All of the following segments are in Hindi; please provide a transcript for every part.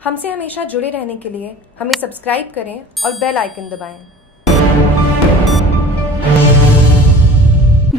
हमसे हमेशा जुड़े रहने के लिए हमें सब्सक्राइब करें और बेल आइकन दबाएँ।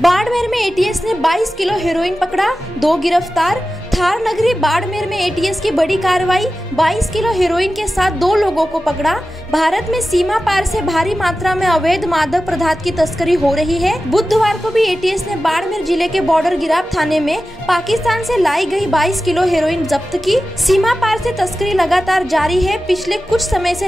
बाड़मेर में एटीएस ने 22 किलो हेरोइन पकड़ा, दो गिरफ़्तार थार नगरी बाड़मेर में एटीएस की बड़ी कार्रवाई 22 किलो हेरोइन के साथ दो लोगों को पकड़ा। भारत में सीमा पार से भारी मात्रा में अवैध मादक पदार्थ की तस्करी हो रही है। बुधवार को भी एटीएस ने बाड़मेर ज़िले के बॉर्डर गिराब थाने में पाकिस्तान से लाई गई 22 किलो हेरोइन जब्त की। सीमा पार से तस्करी लगातार जारी है। पिछले कुछ समय से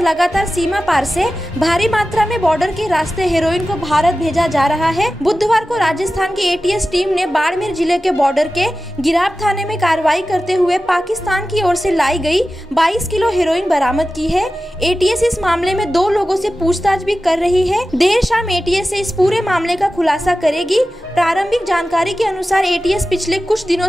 लगातार सीमा पार से भारी मात्रा में बॉर्डर के रास्ते हेरोइन को भारत भेजा जा रहा है। बुधवार को राजस्थान की एटीएस टीम ने बाड़मेर ज़िले के बॉर्डर के गिराब थाने में कार्रवाई करते हुए पाकिस्तान की ओर से लाई गई 22 किलो हेरोइन बरामद की है। एटीएस इस मामले में दो लोगों से पूछताछ भी कर रही है। देर शाम एटीएस से इस पूरे मामले का खुलासा करेगी। प्रारंभिक जानकारी के अनुसार एटीएस पिछले कुछ दिनों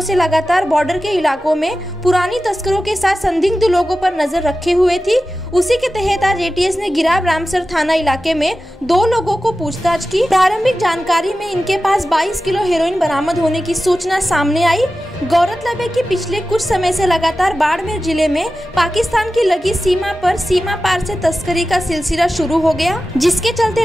से लगातार बॉर्डर के इलाकों में पुरानी तस्करों के साथ संदिग्ध लोगों पर नज़र रखे हुए थी। उसी के तहत आज एटीएस ने गिराव रामसर थाना इलाके में दो लोगों को पूछताछ की। प्रारंभिक जानकारी में इनके पास 22 किलो हेरोइन बरामद होने की सूचना सामने आई। गौरतलब है कि पिछले कुछ समय से लगातार बाड़मेर ज़िले में पाकिस्तान की लगी सीमा पर सीमा पार से तस्करी का सिलसिला शुरू हो गया, जिसके चलते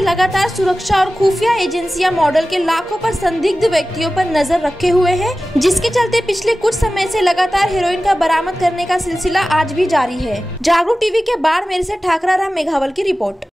लगातार सुरक्षा और खुफिया एजेंसियाँ मॉडल के लाखों पर संदिग्ध व्यक्तियों पर नज़र रखे हुए हैं, जिसके चलते पिछले कुछ समय से लगातार हेरोइन का बरामद करने का सिलसिला आज भी जारी है। जागरूक टीवी के बाड़मेर से ठाकरा राम मेघावल की रिपोर्ट।